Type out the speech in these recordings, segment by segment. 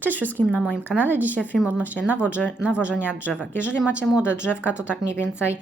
Cześć wszystkim na moim kanale. Dzisiaj film odnośnie nawoże, nawożenia drzewek. Jeżeli macie młode drzewka, to tak mniej więcej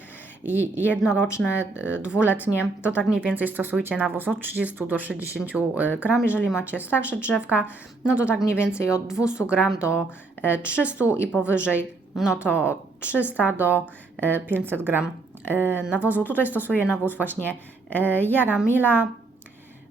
jednoroczne, y, dwuletnie, to tak mniej więcej stosujcie nawóz od 30 do 60 gram. Jeżeli macie starsze drzewka, no to tak mniej więcej od 200 gram do e, 300 i powyżej, no to 300 do e, 500 gram e, nawozu. Tutaj stosuję nawóz właśnie e, Jaramila.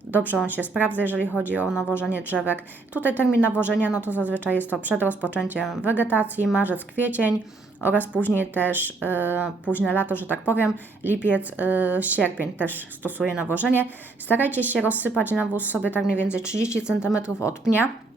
Dobrze on się sprawdza, jeżeli chodzi o nawożenie drzewek. Tutaj termin nawożenia, no to zazwyczaj jest to przed rozpoczęciem wegetacji, marzec, kwiecień oraz później też e, późne lato, że tak powiem, lipiec, e, sierpień też stosuje nawożenie. Starajcie się rozsypać nawóz sobie tak mniej więcej 30 cm od pnia.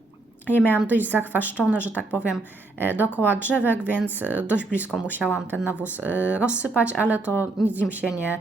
Ja miałam dość zachwaszczone, że tak powiem, e, dookoła drzewek, więc e, dość blisko musiałam ten nawóz e, rozsypać, ale to nic im się nie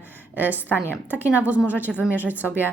stanie. Taki nawóz możecie wymierzyć sobie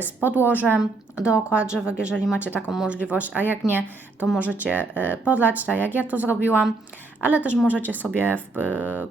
z podłożem dookoła drzewek, jeżeli macie taką możliwość, a jak nie, to możecie podlać, tak jak ja to zrobiłam, ale też możecie sobie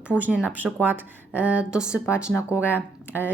później na przykład dosypać na górę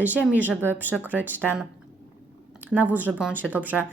ziemi, żeby przykryć ten nawóz, żeby on się dobrze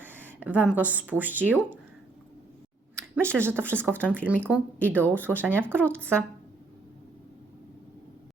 Wam rozpuścił. Myślę, że to wszystko w tym filmiku i do usłyszenia wkrótce.